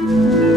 Gotcha!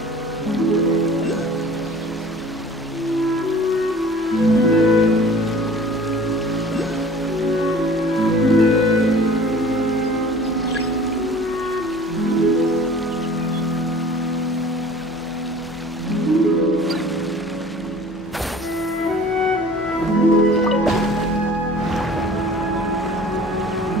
A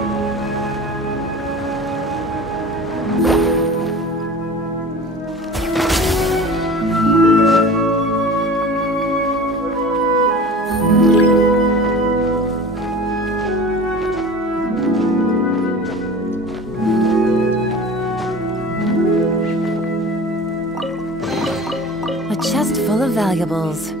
chest full of valuables.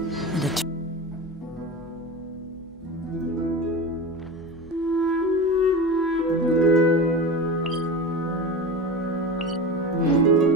Treasure.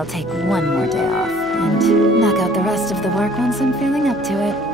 I'll take one more day off and knock out the rest of the work once I'm feeling up to it.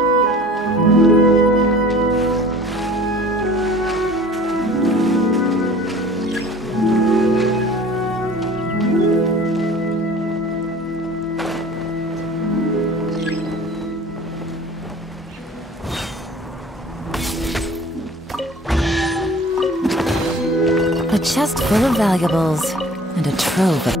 Chest full of valuables and a trove of